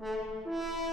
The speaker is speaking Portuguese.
Música